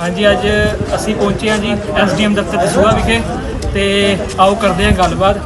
ਹਾਂਜੀ ਅੱਜ ਅਸੀਂ ਪਹੁੰਚੇ ਹਾਂ ਜੀ ਐਸਡੀਐਮ ਦਫ਼ਤਰ ਦਸੂਹਾ ਵਿਖੇ ਤੇ ਆਓ ਕਰਦੇ ਹਾਂ ਗੱਲਬਾਤ।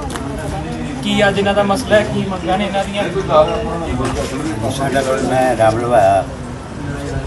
ਕੀ ਅੱਜ ਇਹਨਾਂ ਦਾ ਮਸਲਾ ਹੈ? ਕੀ ਮੰਗਾਂ ਨੇ ਇਹਨਾਂ ਦੀਆਂ? ਸਾਡਾ ਕੋਲ ਮੈਂ ਰਾਮ ਲਵਾਇਆ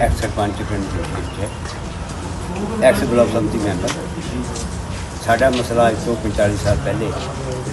ਐਕਸ ਸਰਪੰਚ ਪਿੰਡ ਦੇ ਵਿੱਚ। ਐਕਸ ਬਲਾਕ ਸੰਮਤੀ ਮੈਂਬਰ ਸਾਡਾ ਮਸਲਾ ਅੱਜ ਤੋਂ 45 ਸਾਲ ਪਹਿਲੇ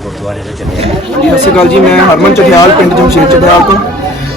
ਗੁਰਦੁਆਰੇ ਦੇ ਚੱਲਿਆ। ਜੀ ਸਤਿ ਸ਼੍ਰੀ ਅਕਾਲ ਜੀ ਮੈਂ ਹਰਮਨ ਚਠਿਆਲ ਪਿੰਡ ਜਮਸ਼ੇਰ ਚਠਿਆਲ ਤੋਂ।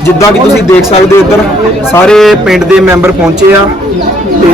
ਜਿੱਦਾਂ ਕਿ ਤੁਸੀਂ ਦੇਖ ਸਕਦੇ ਹੋ ਇੱਧਰ ਸਾਰੇ ਪਿੰਡ ਦੇ ਮੈਂਬਰ ਪਹੁੰਚੇ ਆ। ਤੇ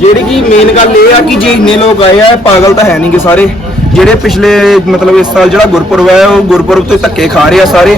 ਜਿਹੜੀ ਕਿ ਮੇਨ ਗੱਲ ਇਹ ਆ ਕਿ ਜੇ ਇੰਨੇ ਲੋਕ ਆਏ ਆ ਪਾਗਲ ਤਾਂ ਹੈ ਨਹੀਂਗੇ ਸਾਰੇ। ਜਿਹੜੇ ਪਿਛਲੇ, ਮਤਲਬ ਇਸ ਸਾਲ ਜਿਹੜਾ ਗੁਰਪੁਰਬ ਹੈ ਉਹ ਗੁਰਪੁਰਬ ਤੇ ਧੱਕੇ ਖਾ ਰਹੇ ਆ ਸਾਰੇ।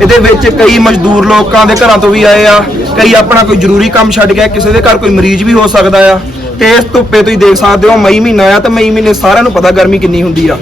ਇਹਦੇ ਵਿੱਚ ਕਈ ਮਜ਼ਦੂਰ ਲੋਕਾਂ ਦੇ ਘਰਾਂ ਤੋਂ ਵੀ ਆਏ ਆ, ਕਈ ਆਪਣਾ ਕੋਈ ਜ਼ਰੂਰੀ ਕੰਮ ਛੱਡ ਗਿਆ ਕਿਸੇ ਦੇ ਘਰ ਕੋਈ ਮਰੀਜ਼ ਵੀ ਹੋ ਸਕਦਾ ਆ। ਤੇ ਇਸ ਧੁੱਪੇ ਤੁਸੀਂ ਦੇਖ ਸਕਦੇ ਹੋ, ਮਈ ਮਹੀਨਾ ਆ ਤਾਂ ਮਈ ਮਹੀਨੇ ਸਾਰਿਆਂ ਨੂੰ ਪਤਾ ਗਰਮੀ ਕਿੰਨੀ ਹੁੰਦੀ ਆ।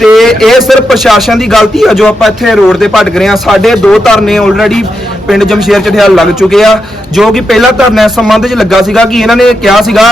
ਤੇ ਇਹ ਸਿਰਫ ਪ੍ਰਸ਼ਾਸਨ ਦੀ ਗਲਤੀ ਆ, ਜੋ ਆਪਾਂ ਇੱਥੇ ਰੋਡ ਤੇ ਭਟਕ ਰਹੇ ਆ। ਸਾਡੇ ਦੋ ਧਰਨੇ ਆਲਰੇਡੀ ਪਿੰਡ ਜਮਸ਼ੇਰ ਚਠਿਆਲ ਲੱਗ ਚੁੱਕੇ ਆ, ਜੋ ਕਿ ਪਹਿਲਾ ਧਰਨਾ ਇਸ ਸੰਬੰਧ 'ਚ ਲੱਗਾ ਸੀਗਾ ਕਿ ਇਹਨਾਂ ਨੇ ਕਿਹਾ ਸੀਗਾ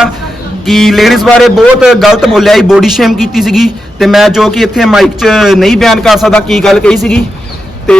ਕਿ ਲੇਡੀਜ਼ ਬਾਰੇ ਬਹੁਤ ਗਲਤ ਬੋਲਿਆ ਸੀ ਬੋਡੀ ਸ਼ੇਮ ਕੀਤੀ ਸੀਗੀ ਤੇ ਮੈਂ ਜੋ ਕਿ ਇੱਥੇ ਮਾਈਕ 'ਚ ਨਹੀਂ ਬਿਆਨ ਕਰ ਸਕਦਾ ਕੀ ਗੱਲ ਕਹੀ ਸੀਗੀ ਤੇ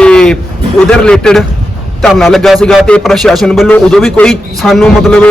ਉਹਦੇ ਰਿਲੇਟਡ ਧਰਨਾ ਲੱਗਾ ਸੀਗਾ ਤੇ ਪ੍ਰਸ਼ਾਸਨ ਵੱਲੋਂ ਉਦੋਂ ਵੀ ਕੋਈ ਸਾਨੂੰ ਮਤਲਬ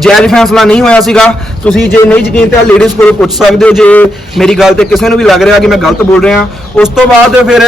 ਜਾਇਜ਼ ਫੈਸਲਾ ਨਹੀਂ ਹੋਇਆ ਸੀਗਾ। ਤੁਸੀਂ ਜੇ ਨਹੀਂ ਯਕੀਨ ਤਾਂ ਲੇਡੀਜ਼ ਕੋਲ ਪੁੱਛ ਸਕਦੇ ਹੋ, ਜੇ ਮੇਰੀ ਗੱਲ ਤੇ ਕਿਸੇ ਨੂੰ ਵੀ ਲੱਗ ਰਿਹਾ ਕਿ ਮੈਂ ਗਲਤ ਬੋਲ ਰਿਹਾ। ਉਸ ਤੋਂ ਬਾਅਦ ਫਿਰ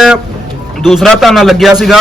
ਦੂਸਰਾ ਧਰਨਾ ਲੱਗਿਆ ਸੀਗਾ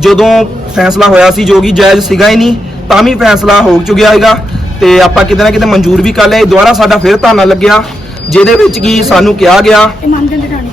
ਜਦੋਂ ਫੈਸਲਾ ਹੋਇਆ ਸੀ ਜੋ ਕਿ ਜਾਇਜ਼ ਸੀਗਾ ਹੀ ਨਹੀਂ ਤਾਂ ਵੀ ਫੈਸਲਾ ਹੋ ਚੁੱਕਿਆ ਹੈਗਾ ਤੇ ਆਪਾਂ ਕਿਤੇ ਨਾ ਕਿਤੇ ਮਨਜ਼ੂਰ ਵੀ ਕਰ ਲਿਆ। ਇਹ ਦੁਬਾਰਾ ਸਾਡਾ ਫਿਰ ਧਰਨਾ ਲੱਗਿਆ ਜਿਹਦੇ ਵਿੱਚ ਕੀ ਸਾਨੂੰ ਕਿਹਾ ਗਿਆ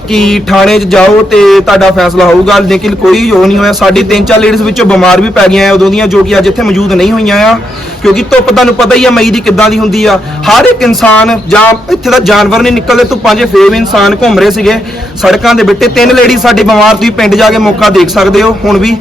ਕਿ ਥਾਣੇ 'ਚ ਜਾਓ ਤੇ ਤੁਹਾਡਾ ਫੈਸਲਾ ਹੋਊਗਾ ਲੇਕਿਨ ਕੋਈ ਉਹ ਨਹੀਂ ਹੋਇਆ। ਸਾਡੀ ਤਿੰਨ ਚਾਰ ਲੇਡੀਜ਼ ਵਿੱਚੋਂ ਬਿਮਾਰ ਵੀ ਪੈ ਗਈਆਂ ਆ ਉਦੋਂ ਦੀਆਂ ਜੋ ਕਿ ਅੱਜ ਇੱਥੇ ਮੌਜੂਦ ਨਹੀਂ ਹੋਈਆਂ ਆ ਕਿਉਂਕਿ ਧੁੱਪ ਤੁਹਾਨੂੰ ਪਤਾ ਹੀ ਆ ਮਈ ਦੀ ਕਿੱਦਾਂ ਦੀ ਹੁੰਦੀ ਆ। ਹਰ ਇੱਕ ਇਨਸਾਨ ਜਾਂ ਇੱਥੇ ਦਾ ਜਾਨਵਰ ਨਹੀਂ ਨਿਕਲਦੇ ਧੁੱਪਾਂ 'ਚ ਫੇਰ ਵੀ ਇਨਸਾਨ ਘੁੰਮ ਰਹੇ ਸੀਗੇ। ਸੜਕਾਂ ਦੇ ਬਿੱਟੇ ਤਿੰਨ ਲੇਡੀ ਸਾਡੀ ਬਿਮਾਰ ਤੁਸੀਂ ਪਿੰਡ ਜਾ ਕੇ ਮੌਕਾ ਦੇਖ ਸਕਦੇ ਹੋ। ਹੁਣ ਵੀ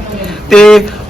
ਤੇ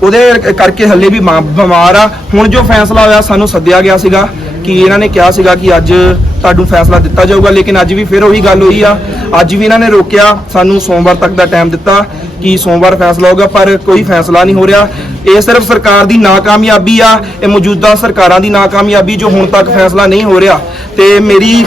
ਉਹਦੇ ਕਰਕੇ ਹੱਲੇ ਵੀ ਬਿਮਾਰ ਆ। ਹੁਣ ਜੋ ਫੈਸਲਾ ਹੋਇਆ, ਸਾਨੂੰ ਸੱਦਿਆ ਗਿਆ ਸੀਗਾ ਕਿ ਇਹਨਾਂ ਨੇ ਕਿਹਾ ਸੀਗਾ ਕਿ ਅੱਜ ਤੁਹਾਨੂੰ ਫੈਸਲਾ ਦਿੱਤਾ ਜਾਊਗਾ, ਲੇਕਿਨ ਅੱਜ ਵੀ ਫਿਰ ਉਹੀ ਗੱਲ ਹੋਈ ਆ। ਅੱਜ ਵੀ ਇਹਨਾਂ ਨੇ ਰੋਕਿਆ, ਸਾਨੂੰ ਸੋਮਵਾਰ ਤੱਕ ਦਾ ਟਾਈਮ ਦਿੱਤਾ ਕਿ ਸੋਮਵਾਰ ਫੈਸਲਾ ਹੋਊਗਾ, ਪਰ ਕੋਈ ਫੈਸਲਾ ਨਹੀਂ ਹੋ ਰਿਹਾ। ਇਹ ਸਿਰਫ ਸਰਕਾਰ ਦੀ ਨਾਕਾਮਯਾਬੀ ਆ, ਇਹ ਮੌਜੂਦਾ ਸਰਕਾਰਾਂ ਦੀ ਨਾਕਾਮਯਾਬੀ ਜੋ ਹੁਣ ਤੱਕ ਫੈਸਲਾ ਨਹੀਂ ਹੋ ਰਿਹਾ। ਤੇ ਮੇਰੀ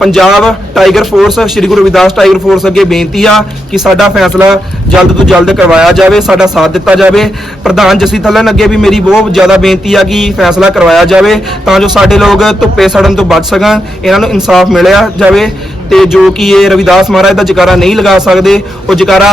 Punjab tiger force Shri Guru Ravidas tiger force ਅੱਗੇ ਬੇਨਤੀ ਆ ਕਿ ਸਾਡਾ ਫੈਸਲਾ ਜਲਦ ਤੋਂ ਜਲਦ ਕਰਵਾਇਆ ਜਾਵੇ, ਸਾਡਾ ਸਾਥ ਦਿੱਤਾ ਜਾਵੇ। ਪ੍ਰਧਾਨ ਜਸੀ ਥੱਲਨ ਅੱਗੇ ਵੀ ਮੇਰੀ ਬਹੁਤ ਜ਼ਿਆਦਾ ਬੇਨਤੀ ਆ ਕਿ ਫੈਸਲਾ ਕਰਵਾਇਆ ਜਾਵੇ, ਤਾਂ ਜੋ ਸਾਡੇ ਲੋਕ ਧੁੱਪੇ ਸੜਨ ਤੋਂ ਬਚ ਸਕਣ। ਇਹਨਾਂ ਨੂੰ ਇਨਸਾਫ ਮਿਲਿਆ ਜਾਵੇ ਤੇ ਜੋ ਕਿ ਇਹ ਰਵਿਦਾਸ ਮਹਾਰਾਜ ਦਾ ਜਕਾਰਾ ਨਹੀਂ ਲਗਾ ਸਕਦੇ ਉਹ ਜਕਾਰਾ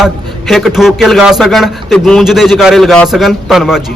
ਹਿੱਕ ਠੋਕ ਕੇ ਲਗਾ ਸਕਣ ਤੇ ਗੂੰਜ ਦੇ ਜਕਾਰੇ ਲਗਾ ਸਕਣ। ਧੰਨਵਾਦ ਜੀ।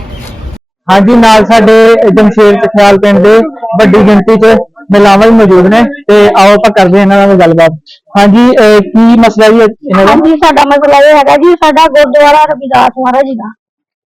ਹਾਂਜੀ ਨਾਲ ਸਾਡੇ ਜਮਸ਼ੇਰ ਚਖਿਆਲ ਪਿੰਡ ਦੇ ਵੱਡੀ ਗਿਣਤੀ 'ਚ ਮਹਿਲਾਵਾਂ ਵੀ ਮੌਜੂਦ ਨੇ ਤੇ ਆਓ ਆਪਾਂ ਕਰਦੇ ਹਾਂ ਇਹਨਾਂ ਨਾਲ ਗੱਲਬਾਤ। ਹਾਂਜੀ ਕੀ ਮਸਲਾ ਜੀ ਇਹਨਾਂ ਦਾ? ਹਾਂਜੀ ਸਾਡਾ ਮਸਲਾ ਇਹ ਹੈਗਾ ਜੀ ਸਾਡਾ ਗੁਰਦੁਆਰਾ ਰਵਿਦਾਸ ਮਹਾਰਾਜ ਜੀ ਦਾ।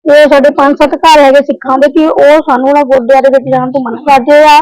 ਇਹ ਸਾਡੇ ਪੰਜ ਸੱਤ ਘਰ ਹੈਗੇ ਸਿੱਖਾਂ ਦੇ ਕਿ ਉਹ ਸਾਨੂੰ ਨਾ ਗੁਰਦੁਆਰੇ ਵਿੱਚ ਜਾਣ ਤੋਂ ਮਨਾ ਕਰਦੇ ਆ।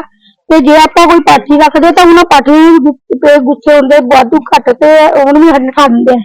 ਤੇ ਜੇ ਆਪਾਂ ਕੋਈ ਪਾਠੀ ਰੱਖਦੇ ਤਾਂ ਉਹਨਾਂ ਪਾਠੀ ਨੂੰ ਗੁ- ਗੁੱਸੇ ਹੁੰਦੇ, ਵਾਧੂ ਘੱਟ ਤੇ ਉਹਨੂੰ ਵੀ ਹੱਡ ਖਾ ਦਿੰਦੇ ਆ।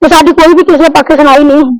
ਤੇ ਸਾਡੀ ਕੋਈ ਵੀ ਕਿਸੇ ਪੱਖ ਸੁਣਾਈ ਨਹੀਂ ਹੁੰਦੀ।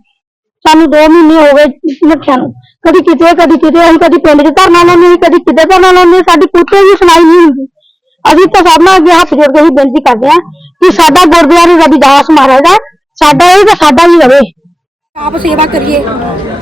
ਸਾਨੂੰ 2 ਮਹੀਨੇ ਹੋ ਗਏ ਰੱਖਿਆ ਨੂੰ। ਕਦੀ ਕਿਤੇ ਕਦੀ ਕਿਤੇ, ਅਸੀਂ ਕਦੀ ਪਿੰਡ 'ਚ ਧਰਨਾ ਲਾਉਂਦੇ ਕਦੀ ਕਿਤੇ ਧਰਨਾ ਲਾਉਂਦੇ ਸਾਡੀ ਕੁੱਤੇ ਵੀ ਸੁਣਾਈ ਨਹੀਂ ਹੁੰਦੀ। ਅਸੀਂ ਤਾਂ ਸਭ ਨਾਲ ਅੱਗੇ ਹੱਥ ਜੋੜ ਕੇ ਹੀ ਬੇਨਤੀ ਕਰਦੇ ਹਾਂ ਕਿ ਸਾਡਾ ਗੁਰਦੁਆਰੇ ਰਵਿਦਾਸ ਮਹਾਰਾਜ ਦਾ, ਸਾਡਾ ਇਹ ਤਾਂ ਸਾਡਾ ਹੀ ਰਵੇ। ਆਪ ਸੇਵਾ ਕਰੀਏ।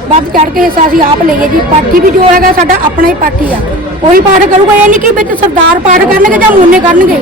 ਵੱਧ ਚੜ ਕੇ ਹਿੱਸਾ ਅਸੀਂ ਆਪ ਲਈਏ ਜੀ। ਪਾਠੀ ਵੀ ਜੋ ਹੈਗਾ ਸਾਡਾ ਆਪਣਾ ਹੀ ਪਾਠੀ ਆ। ਉਹੀ ਪਾਠ ਕਰੂਗਾ ਇਹ ਨਹੀਂ ਕਿ ਵਿੱਚ ਸਰਦਾਰ ਪਾਠ ਕਰਨਗੇ ਜਾਂ ਮੁੰਨੇ ਕਰਨਗੇ।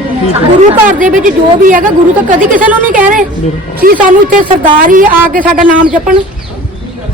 ਗੁਰੂ ਘਰ ਦੇ ਵਿੱਚ ਜੋ ਵੀ ਹੈਗਾ ਗੁਰੂ ਤਾਂ ਕਦੀ ਕਿਸੇ ਨੂੰ ਨਹੀਂ ਕਹਿ ਰਹੇ। ਕਿ ਸਾਨੂੰ ਇੱਥੇ ਸਰਦਾਰ ਹੀ ਆ ਕੇ ਸਾਡਾ ਨਾਮ ਜਪਣ।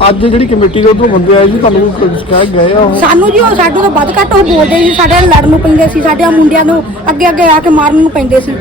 ਅੱਜ ਜਿਹੜੀ ਕਮੇਟੀ ਦੇ ਉਧਰੋਂ ਬੰਦੇ ਆਏ ਜੀ ਤੁਹਾਨੂੰ ਕੋਈ ਸ਼ਿਕਾਇਤ ਗਏ ਆ ਉਹ? ਸਾਨੂੰ ਜੀ ਉਹ ਸਾਡੇ ਤੋਂ ਵੱਧ ਘੱਟ ਉਹ ਬੋਲਦੇ ਸੀ ਸਾਡੇ ਨਾਲ ਲੜਨ ਨੂੰ ਪੈਂਦੇ ਸੀ ਸਾਡੇ ਮੁੰਡਿਆਂ ਨੂੰ ਅੱਗੇ ਅੱਗੇ ਆ ਕੇ ਮਾਰਨ ਨੂੰ ਪੈਂਦੇ ਸੀ।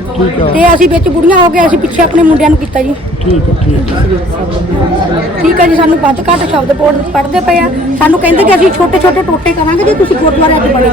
ਤੇ ਅਸੀਂ ਵਿੱਚ ਬੁੜੀਆਂ ਹੋ ਕੇ ਅਸੀਂ ਪਿੱਛੇ ਆਪਣੇ ਮੁੰਡਿਆਂ ਨੂੰ ਕੀਤਾ ਜੀ। ਠੀਕ ਹੈ ਠੀਕ ਹੈ। ਠੀਕ ਹੈ ਜੀ ਸਾਨੂੰ ਵੱਧ ਘੱਟ ਸ਼ਬਦ ਬੋਲ ਪੜ੍ਹਦੇ ਪਏ ਆ। ਸਾਨੂੰ ਕਹਿੰਦੇ ਕਿ ਅਸੀਂ ਛੋਟੇ ਛੋਟੇ ਟੋਟੇ ਕਰਾਂਗੇ ਜੀ ਤੁਸੀਂ ਗੁਰਦੁਆਰੇ ਅੱਜ ਬਣੇ।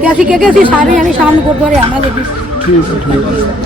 ਤੇ ਅਸੀਂ ਕਿਹਾ ਕਿ ਅਸੀਂ ਸਾਰੇ ਜਣੇ ਸ਼ਾਮ ਨੂੰ ਗੁਰਦੁਆਰੇ ਆਵਾਂਗੇ ਜੀ। ਠੀਕ ਹੈ ਠੀਕ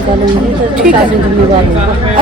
ਹੈ। ਠੀਕ ਹੈ।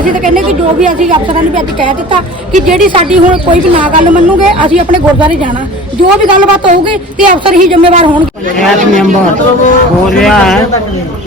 ਅਸੀਂ ਤਾਂ ਕਹਿੰਦੇ ਕਿ ਜੋ ਵੀ ਅਸੀਂ ਅਫਸਰਾਂ ਨੂੰ ਵੀ ਅੱਜ ਕਹਿ ਦਿੱਤਾ ਕਿ ਜਿਹੜੀ ਸਾਡੀ ਹੁਣ ਕੋਈ ਵੀ ਨਾ ਗੱਲ ਮੰਨੂਗੇ ਅਸੀਂ ਆਪਣੇ ਗੁਰਦੁਆਰੇ ਜਾਣਾ। ਜੋ ਵੀ ਗੱਲਬਾਤ ਹੋਊਗੀ ਤੇ ਅਫਸਰ ਹੀ ਜ਼ਿੰਮੇਵਾਰ ਹੋਣਗੇ। ਪੰਚਾਇਤ ਮੈਂਬਰ ਬੋਲ ਰਿਹਾ ਹੈ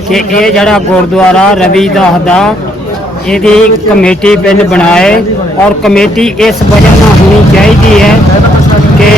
ਕਿ ਇਹ ਜਿਹੜਾ ਗੁਰਦੁਆਰਾ ਰਵੀਦਾਸ ਦਾ ਇਹਦੀ ਕਮੇਟੀ ਪਿੰਡ ਬਣਾਏ ਔਰ ਕਮੇਟੀ ਇਸ ਵਜ੍ਹਾ ਨਾਲ ਹੋਣੀ ਚਾਹੀਦੀ ਹੈ ਕਿ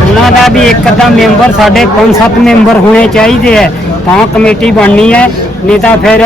ਉਹਨਾਂ ਦਾ ਵੀ ਇੱਕ ਅੱਧਾ ਮੈਂਬਰ ਸਾਡੇ ਪੰਜ ਸੱਤ ਮੈਂਬਰ ਹੋਣੇ ਚਾਹੀਦੇ ਹੈ ਤਾਂ ਕਮੇਟੀ ਬਣਨੀ ਹੈ ਨਹੀਂ ਤਾਂ ਫਿਰ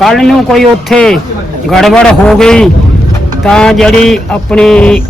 ਕੱਲ ਨੂੰ ਕੋਈ ਉੱਥੇ ਗੜਬੜ ਹੋ ਗਈ ਤਾਂ ਜਿਹੜੀ ਆਪਣੀ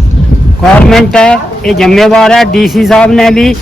ਗਵਰਨਮੈਂਟ ਹੈ ਇਹ ਜ਼ਿੰਮੇਵਾਰ ਹੈ ਡੀਸੀ ਸਾਹਿਬ ਨੇ ਵੀ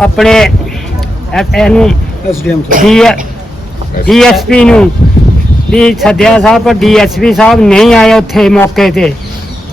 ਆਪਣੇ ਇਹ- ਇਹਨੂੰ ਐਸਡੀਐਮ ਡੀਐਸਪੀ ਨੂੰ ਵੀ ਸੱਦਿਆ ਸਾਹਿਬ ਪਰ ਡੀਐਸਪੀ ਸਾਹਿਬ ਨਹੀਂ ਆਏ ਉੱਥੇ ਮੌਕੇ ਤੇ।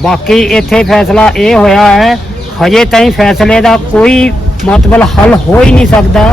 ਬਾਕੀ ਇੱਥੇ ਫੈਸਲਾ ਇਹ ਹੋਇਆ ਹੈ, ਹਜੇ ਤਾਈਂ ਫੈਸਲੇ ਦਾ ਕੋਈ ਮਤਲਬ ਹੱਲ ਹੋ ਹੀ ਨਹੀਂ ਸਕਦਾ।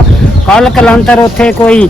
ਕੱਲ ਕਲੰਤਰ ਉੱਥੇ ਕੋਈ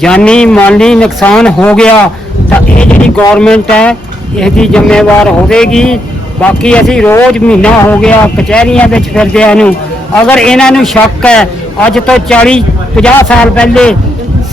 ਜਾਨੀ ਮਾਲੀ ਨੁਕਸਾਨ ਹੋ ਗਿਆ, ਤਾਂ ਇਹ ਜਿਹੜੀ ਗਵਰਨਮੈਂਟ ਹੈ, ਇਹਦੀ ਜ਼ਿੰਮੇਵਾਰ ਹੋਵੇਗੀ। ਬਾਕੀ ਅਸੀਂ ਰੋਜ਼ ਮਹੀਨਾ ਹੋ ਗਿਆ ਕਚਹਿਰੀਆਂ ਵਿੱਚ ਫਿਰਦਿਆਂ ਨੂੰ ਅਗਰ ਇਹਨਾਂ ਨੂੰ ਸ਼ੱਕ ਹੈ, ਅੱਜ ਤੋਂ 40 50 ਸਾਲ ਪਹਿਲੇ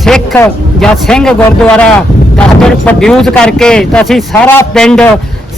ਸਿੱਖ ਜਾਂ ਸਿੰਘ ਗੁਰਦੁਆਰਾ ਦਸ ਦਿਨ ਪ੍ਰੋਡਿਊਸ ਕਰਕੇ ਤਾਂ ਅਸੀਂ ਸਾਰਾ ਪਿੰਡ,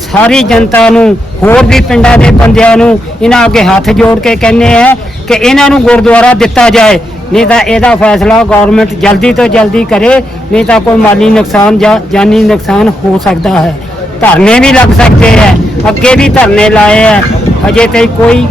ਸਾਰੀ ਜਨਤਾ ਨੂੰ, ਹੋਰ ਵੀ ਪਿੰਡਾਂ ਦੇ ਬੰਦਿਆਂ ਨੂੰ ਇਹਨਾਂ ਅੱਗੇ ਹੱਥ ਜੋੜ ਕੇ ਕਹਿੰਦੇ ਆ ਕਿ ਇਹਨਾਂ ਨੂੰ ਗੁਰਦੁਆਰਾ ਦਿੱਤਾ ਜਾਏ। ਨਹੀਂ ਤਾਂ ਇਹਦਾ ਫੈਸਲਾ ਗਵਰਨਮੈਂਟ ਜਲਦੀ ਤੋਂ ਜਲਦੀ ਕਰੇ, ਨਹੀਂ ਤਾਂ ਕੋਈ ਮਾਲੀ ਨੁਕਸਾਨ ਜਾਂ ਜਾਨੀ ਨੁਕਸਾਨ ਹੋ ਸਕਦਾ ਹੈ। ਧਰਨੇ ਵੀ ਲੱਗ ਸਕਦੇ ਹੈ ਅੱਗੇ ਵੀ ਧਰਨੇ ਲਾਏ ਹੈ ਅਜੇ ਤਾਈਂ ਕੋਈ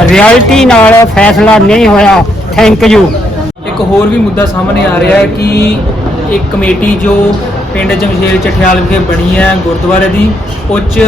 ਰਿਐਲਿਟੀ ਨਾਲ ਫੈਸਲਾ ਨਹੀਂ ਹੋਇਆ। ਥੈਂਕ ਯੂ ਇੱਕ ਹੋਰ ਵੀ ਮੁੱਦਾ ਸਾਹਮਣੇ ਆ ਰਿਹਾ ਹੈ ਕਿ ਇੱਕ ਕਮੇਟੀ ਜੋ ਪਿੰਡ ਜਮਸ਼ੇਰ ਚਠਿਆਲ ਵਿਖੇ ਬਣੀ ਹੈ ਗੁਰਦੁਆਰੇ ਦੀ। ਉਹ 'ਚ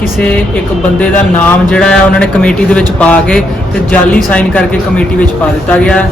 ਕਿਸੇ ਇੱਕ ਬੰਦੇ ਦਾ ਨਾਮ ਜਿਹੜਾ ਹੈ ਉਹਨਾਂ ਨੇ ਕਮੇਟੀ ਦੇ ਵਿੱਚ ਪਾ ਕੇ ਤੇ ਜਾਲੀ ਸਾਈਨ ਕਰਕੇ ਕਮੇਟੀ ਵਿੱਚ ਪਾ ਦਿੱਤਾ ਗਿਆ ਹੈ।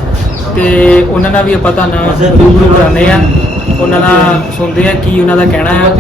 ਤੇ ਉਹਨਾਂ ਨਾਲ ਵੀ ਆਪਾਂ ਤੁਹਾਨੂੰ ਰੂਬਰੂ ਕਰਾਉਂਦੇ ਆ ਉਹਨਾਂ ਨਾਲ ਸੁਣਦੇ ਆ ਕੀ ਉਹਨਾਂ ਦਾ ਕਹਿਣਾ ਹੈ।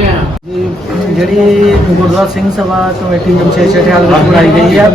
ਜਿਹੜੀ ਗੁਰਦੁਆਰਾ ਸਿੰਘ ਸਭਾ ਕਮੇਟੀ ਜਮਸ਼ੇਦ ਛਠਿਆਲ ਵਿੱਚ ਬਣਾਈ ਗਈ ਆ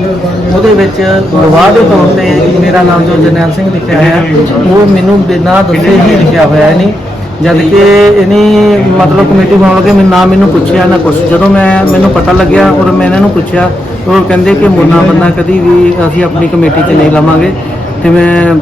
ਉਹਦੇ ਵਿੱਚ ਗਵਾਹ ਦੇ ਤੌਰ ਤੇ ਮੇਰਾ ਨਾਮ ਜੋ ਜਰਨੈਲ ਸਿੰਘ ਲਿਖਿਆ ਹੋਇਆ ਉਹ ਮੈਨੂੰ ਬਿਨਾਂ ਦੱਸੇ ਹੀ ਲਿਖਿਆ ਹੋਇਆ ਹੈ ਨਹੀਂ ਜਦ ਕਿ ਇਹਨੀ ਮਤਲਬ ਕਮੇਟੀ ਬਣਾਉਣ ਲੱਗੇ ਮੈਨੂੰ ਨਾ ਮੈਨੂੰ ਪੁੱਛਿਆ ਨਾ ਕੁਛ। ਜਦੋਂ ਮੈਂ ਮੈਨੂੰ ਪਤਾ ਲੱਗਿਆ ਔਰ ਮੈਂ ਇਹਨਾਂ ਨੂੰ ਪੁੱਛਿਆ ਉਹ ਕਹਿੰਦੇ ਕਿ ਮੁੰਨਾ ਬੰਦਾ ਕਦੀ ਵੀ ਅਸੀਂ ਆਪਣੀ ਕਮੇਟੀ 'ਚ ਨਹੀਂ ਲਵਾਂਗੇ। ਤੇ ਮੈਂ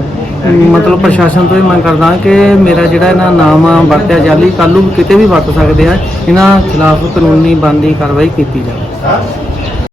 ਮਤਲਬ ਪ੍ਰਸ਼ਾਸਨ ਤੋਂ ਇਹ ਮੰਗ ਕਰਦਾ ਕਿ ਮੇਰਾ ਜਿਹੜਾ ਇਹਨਾਂ ਨਾਮ ਆ ਵਰਤਿਆ ਜਾਲੀ ਕੱਲ੍ਹ ਨੂੰ ਕਿਤੇ ਵੀ ਵਰਤ ਸਕਦੇ ਆ ਇਹਨਾਂ ਖਿਲਾਫ ਕਾਨੂੰਨੀ ਬਣਦੀ ਕਾਰਵਾਈ ਕੀਤੀ ਜਾਵੇ।